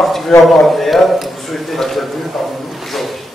particulièrement agréable de vous souhaiter la bienvenue parmi nous aujourd'hui.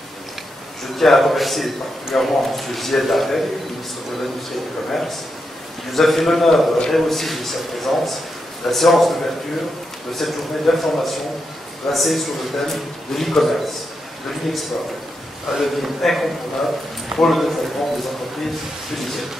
Je tiens à remercier particulièrement M. Zied Arel, ministre de l'Industrie et du Commerce, qui nous a fait l'honneur de rehausser de sa présence la séance d'ouverture de cette journée d'information placée sur le thème de l'e-commerce, de l'e-export, un levier incontournable pour le développement des entreprises tunisiennes.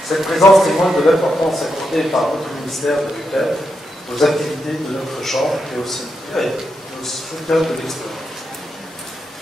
Cette présence témoigne de l'importance accordée par votre ministère de tutelle aux activités de notre chambre et au soutien de l'export.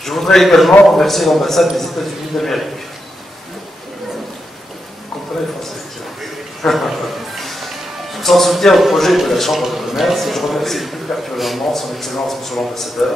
Je voudrais également remercier l'ambassade des États-Unis d'Amérique. Vous comprenez français Son soutien au projet de la Chambre de commerce, je remercie plus particulièrement son Excellence, Monsieur l'Ambassadeur,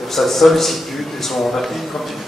pour sa sollicitude et son appui continu.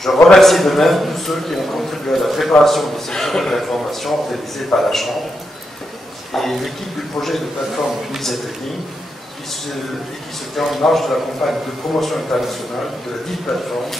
Je remercie de même tous ceux qui ont contribué à la préparation de cette journée d'information réalisée par la Chambre et l'équipe du projet de plateforme Tunisia Technique qui se, qui se tient en marge de la campagne de promotion internationale de la dite plateforme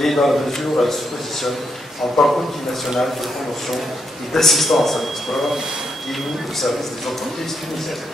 et dans la mesure où elle se positionne en tant qu'outil national de promotion et d'assistance à l'export qui est au service des entreprises tunisiennes.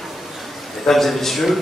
Mesdames et messieurs,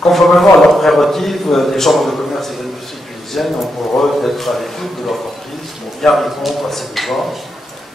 conformément à leur prérogative, les chambres de commerce et d'industrie ont pour rôle d'être à l'écoute de l'entreprise pour bien répondre à ses besoins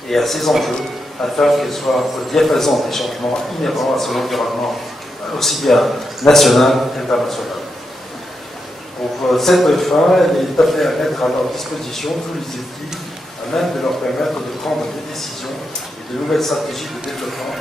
et à ses enjeux, afin qu'elle soit au des changements inhérents à son environnement, aussi bien national qu'international. Pour cette fin, elle est appelée à mettre à leur disposition tous les outils à même de leur permettre de prendre des décisions et de nouvelles stratégies de développement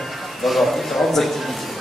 dans leurs différentes activités,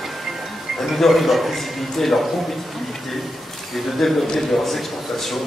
d'améliorer leur visibilité et leur compétitivité et de développer leurs exportations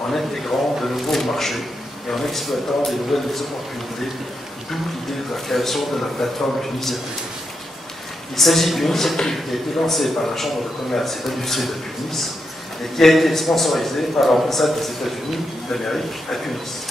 en intégrant de nouveaux marchés et en exploitant des nouvelles opportunités, d'où l'idée de la création de la plateforme Tunisia Il s'agit d'une initiative qui a été lancée par la Chambre de commerce et d'industrie de Tunis et qui a été sponsorisée par l'ambassade des États-Unis d'Amérique à Tunis.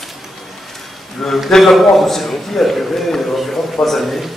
Le développement de ces outils a duré environ trois années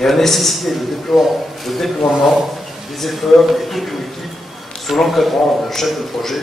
et a nécessité le déploiement, le déploiement des efforts et toute une équipe sous l'encadrement d'un chef de projet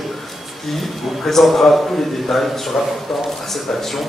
qui vous présentera tous les détails sur l'importance à cette action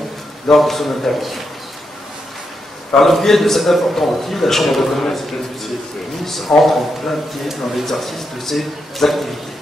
lors de son intervention. Par le biais de cet important outil, la Chambre de commerce et d'industrie de Nice entre en plein pied dans l'exercice de ses activités.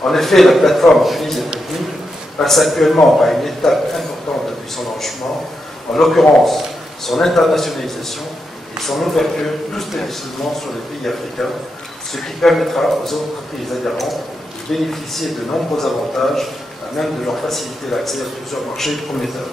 En effet, la plateforme Tunis et Technique passe actuellement par une étape importante depuis son lancement, en l'occurrence son internationalisation et son ouverture tout spécifiquement sur les pays africains, ce qui permettra aux entreprises adhérentes bénéficier de nombreux avantages, à même de leur faciliter l'accès à plusieurs marchés prometteurs.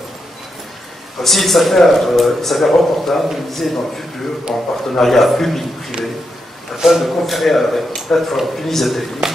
Aussi, il s'avère euh, de miser dans le futur en partenariat public-privé afin de conférer à la plateforme Tunisia Technique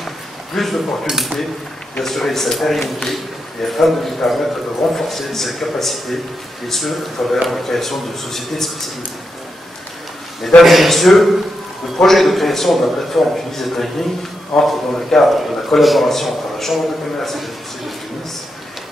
plus d'opportunités d'assurer sa pérennité et afin de lui permettre de renforcer ses capacités, et ce, à travers la création de sociétés spécialisées. Mesdames et messieurs, le projet de création de la plateforme Tunisia Trading entre dans le cadre de la collaboration entre la Chambre de commerce et de Tunis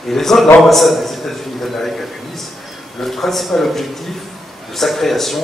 et les autres l'ambassade des États-Unis d'Amérique à Tunis. Le principal objectif de sa création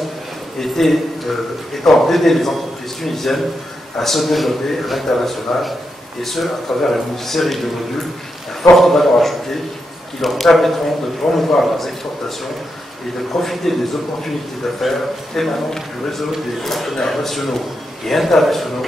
était, euh, étant d'aider les entreprises tunisiennes à se développer à l'international et ce, à travers une série de modules à forte valeur ajoutée qui leur permettront de promouvoir leurs exportations et de profiter des opportunités d'affaires émanant du réseau des partenaires nationaux et internationaux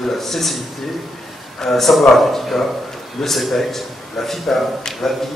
de la CCIT, à savoir l'UTICA, le CEPEX, la FIPA, l'API,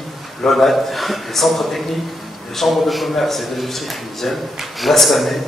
l'ONAT, les centres techniques, les chambres de commerce et d'industrie tunisiennes, l'ASCANE,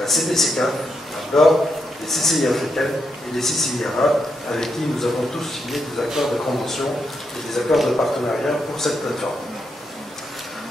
la CDCK, la BLOR, les CCI africaines et les CCI arabes, avec qui nous avons tous signé des accords de convention et des accords de partenariat pour cette plateforme.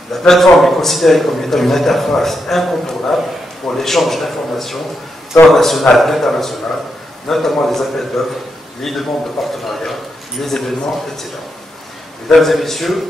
La plateforme est considérée comme étant une interface incontournable pour l'échange d'informations, tant nationales qu'internationales, notamment les appels d'offres, les demandes de partenariat, les événements, etc. Mesdames et messieurs,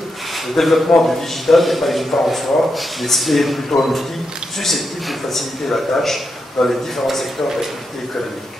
le développement du digital n'est pas une fin en soi, mais c'est plutôt un outil susceptible de faciliter la tâche dans les différents secteurs d'activité économique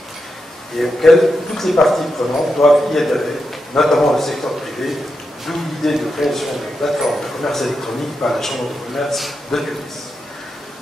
et auquel toutes les parties prenantes doivent y adhérer, notamment le secteur privé, d'où l'idée de création d'une plateforme de commerce électronique par la Chambre de commerce de Tunis.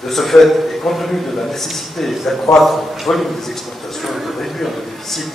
De ce fait, et compte tenu de la nécessité d'accroître le volume des exportations et de réduire le déficit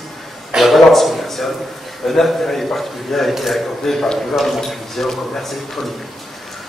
de la balance commerciale, un intérêt particulier a été accordé par le gouvernement tunisien au commerce électronique.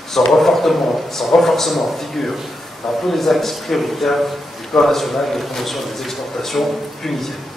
Son renforcement, son figure dans tous les axes prioritaires du plan national de promotion des exportations tunisiennes.